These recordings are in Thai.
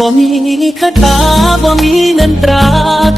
บ่มีคาถาบ่มีเงินตรา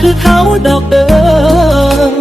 คือเขาดอกเดิม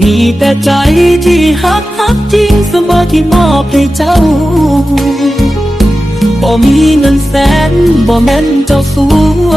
มีแต่ใจที่ฮักฮักจริงเสมอที่มอบให้เจ้าบ่มีเงินแสนบ่แม่นเจ้าสัว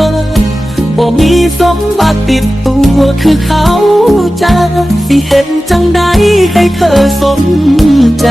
บ่มีสมบัติติดตัวคือเขาจะสิเห็นจังใดให้เธอสนใจ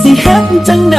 สิเห็นจังใด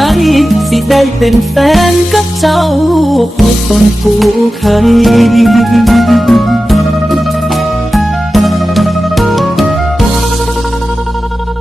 สิได้เป็นแฟน เจ้าคนผู้ใคร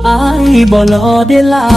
อายบ่รอได้ลา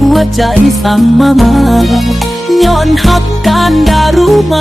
หัวใจสั่งมามาย้อนหักการดารู้ไหม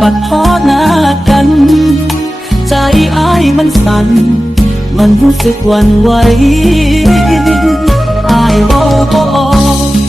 บัดพอหน้ากัน ใจอายมันสั่น มันรู้สึกวันไหว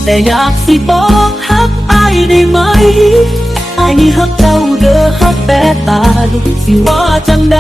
แต่อยากสิบอกฮักอายได้ไหมอายนี่ฮักเจ้าเด้อฮักแต่ตาดูสิว่าจังใด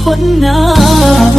คนงาม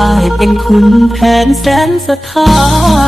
อายเป็นคุณแผนแสนสถา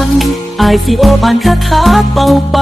น อายสิโอบานคาถาเป่าไป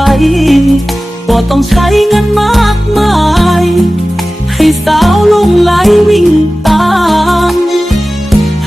บ่ต้องใช้เงินมากมาย ให้สาวลงไหลวิ่งตาม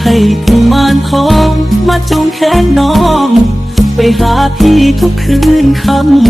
ให้กุมารทองมาจงแขนน้อง ไปหาพี่ทุกคืนค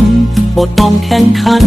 ำบ่ต้องแข่งขัน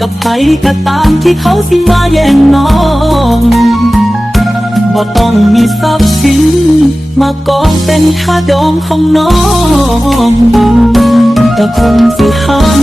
กับใครก็ตามที่เขาสิมาแย่งน้อง บ่ต้องมีทรัพย์สิน มากองเป็นค่าดองของน้องแต่คงสิหัน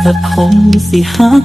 แต่คงสิหัก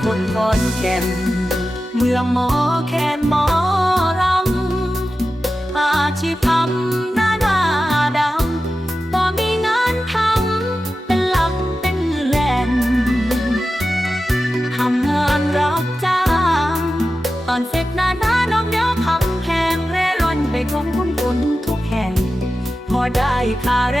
ค่าแร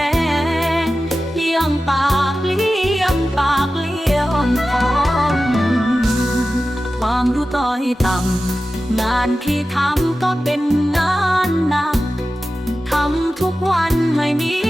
งเลี้ยงปากเลี้ยงปากเลี้ยงคอนความรู้ต้อยต่ำงานที่ทำก็เป็นงานหนักทำทุกวันไม่มี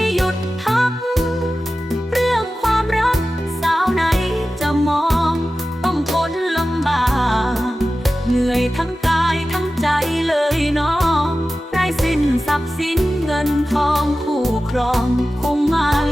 ทรัพย์สินเงินทองคู่ครองคงไม่มี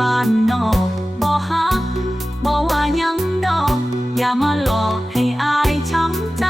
บ้านนอกบ่ฮักบ่ว่ายังดอก อย่ามาหลอกให้อายช้ำใจ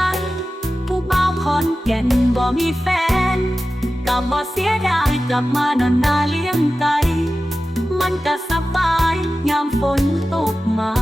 ผู้บ่าวคอนแก่นบ่มีแฟนกับบ่เสียดายกลับมานอนนาเลี้ยงไก่มันก็สบายยามฝนตกมา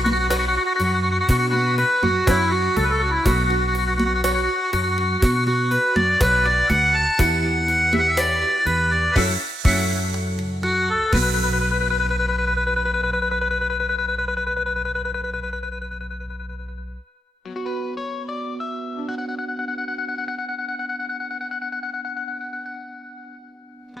ช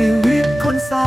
ีวิตคนเศร้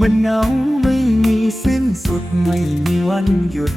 มันเหาไม่มีสิ้นสุดไม่มีวันหยุด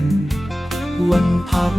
วันพัก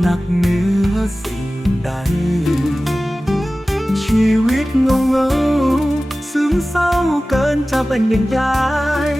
หนักเหนือสิ่งใด ชีวิตเงเงาซึมเศร้าเกินจะเป็นย่างยาย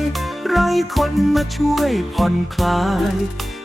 ไรคนมาช่วยผ่อนคลาย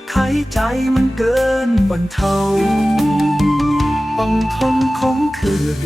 ไขใจมันเกินบรรเทาต้องทนคงคืน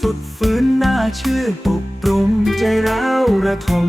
สุดฝืนหน้าเชื่อปลุกปรุงใจร้าวระทม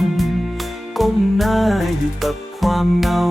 ก้มหน้าอยู่กับความเงา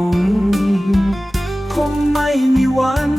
งไม่มีวัน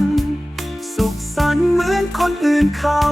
สุขสันต์เหมือนคนอื่นเขา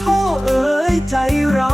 โทษเอ๋ยใจเรา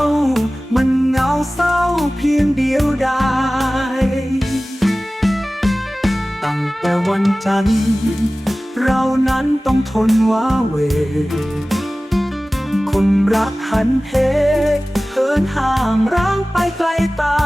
มันเหงาเศร้าเพียงเดียวดายตั้งแต่วันจันทร์เรานั้นต้องทนว้าเว คนรักหันเหเหินห่างร้างไปไกลตา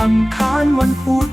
อังคารวันพุธ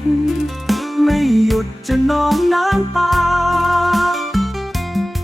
จะนองน้ำตา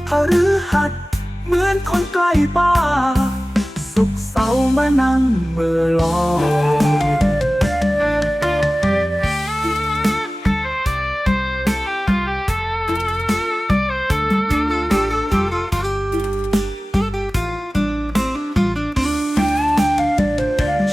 พฤหัสเหมือนคนใกล้ป้า สุขเสาร์มานั่งเมื่อลอย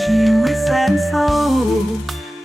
ชีวิตแสนเศร้า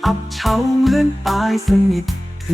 อับเฉาเหมือนตายสนิท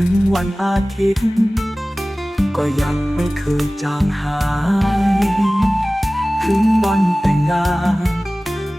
ถึงวันอาทิตย์ ก็ยังไม่เคยจางหาย ถึงวันแต่งงาน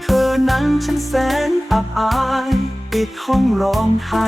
เธอนั้นฉันแสนอับอาย ปิดห้องร้องไห้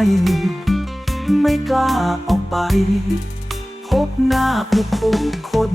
ไม่กล้าออกไป พบหน้าผู้ผู้คน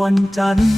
วันจันทร์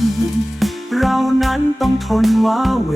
เรานั้นต้องทนว้าเว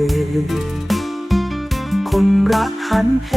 คนรักหันเห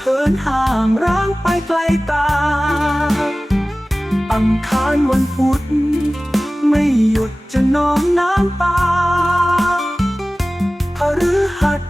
เหินห่างร้างไปไกลตา อังคารวันพุธไม่หยุดจะนองน้ำตาพฤหัส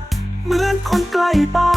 เหมือนคนใกล้ป้า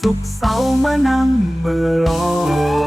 สุขเสาร์มานั่งเมื่อรอ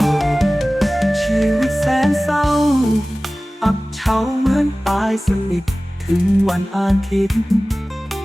เฉาเหมือนตายสนิทถึงวันอาทิตย์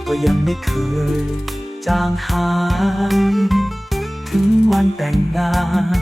ก็ยังไม่เคยจางหายถึงวันแต่งงาน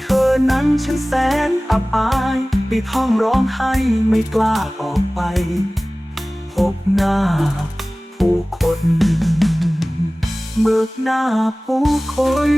เธอนั้นฉันแสนอับอายปิดห้องร้องไห้ไม่กล้าออกไป พบหน้าผู้คน เบิกหน้าผู้คน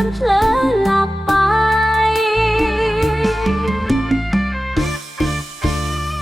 ันเผลอหลับไป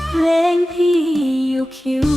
เพลงพี่อยู่คิว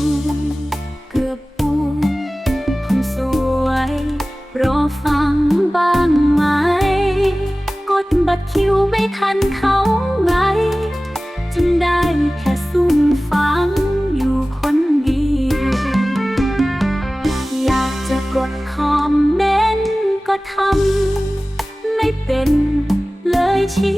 เกือบปูคนสวย รอฟังบ้างไหม กดบัตรคิวไม่ทันเขา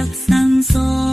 รู้จักสั่งสอน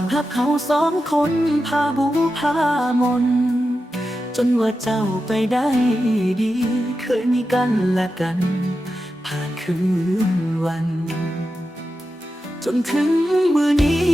ยังระหว่างฮักเขาสองคนพาบูพามน จนว่าเจ้าไปได้ดี เคยมีกันและกัน ผ่านคืนวัน จนถึงมือนี้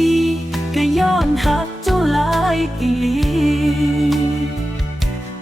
ก็ย้อนหักเจ้าหลายอี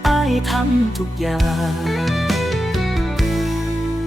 อายทำทุกอย่าง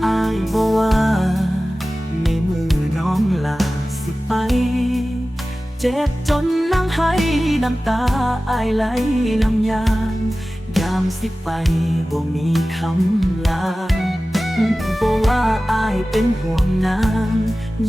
อายบอกว่าในมือน้องลาสิไป เจ็บจนนั่งให้น้ำตาอายไหลลำยางยามสิไปบ่มีคำลาบอกว่าอายเป็นห่วงนาง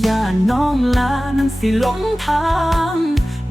ย่าน้องลานั้นสิหลงทาง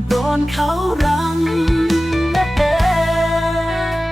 โดนเขารัง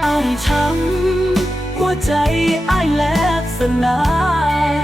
อายช้ำหัวใจอายแลกสลา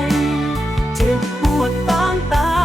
ย เจ็บปวดปางตา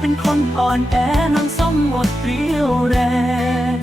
เป็นคนอ่อนแอน้ำส้มหมดเรี่ยวแรง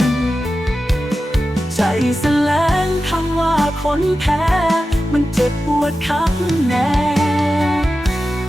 ใจแสลงคำว่าคนแพ้มันเจ็บปวดข้งแน่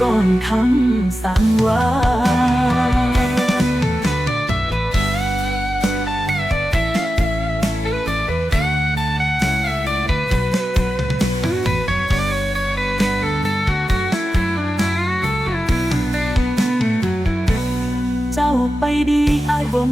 ก่อนคำสั่งว่า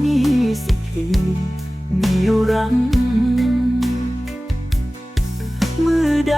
อายบ่มีสิทธิ์มีรังมือใด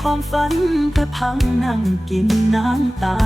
ความฝันเพื่อพังนั่งกินน้ำตา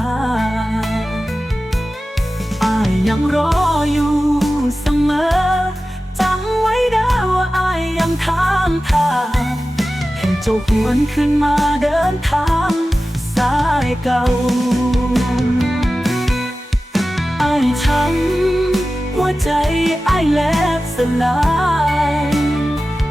อายยังรออยู่เสมอจำไว้ได้ว่าอายยังทางทางเห็นเจ้าหวนขึ้นมาเดินทางสายเก่าอ้ายช้ำหัวใจายแลบสลาย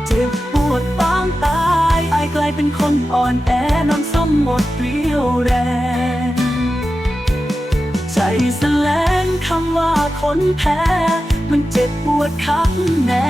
เจ็บปวดปางตายไอ้ายกลายเป็นคนอ่อนแอน้ำส้มหมดเรี่ยวแรง ใจสลงคำว่าคนแพ้ มันเจ็บปวดข้างแน่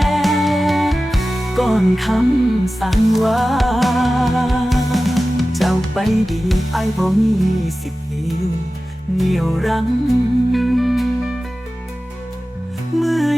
ก่อนคำสั่งว่า เจ้าไปดีไอ้บ่มีสิบปีเหนียวรั้ง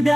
ใด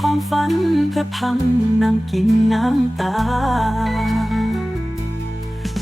ความฝันเพื่อพังนั่งกินน้ำตา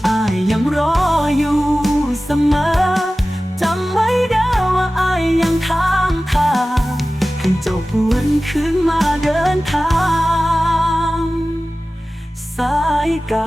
อายยังรออยู่เสมอจำไว้ได้ว่าอายยังทางทางให้เจ้าหวนขึ้นมาเดินทาง สายเก่า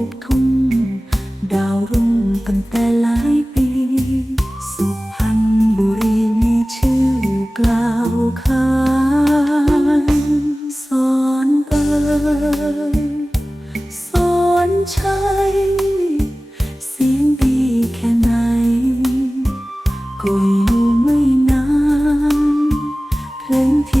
เพล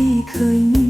ง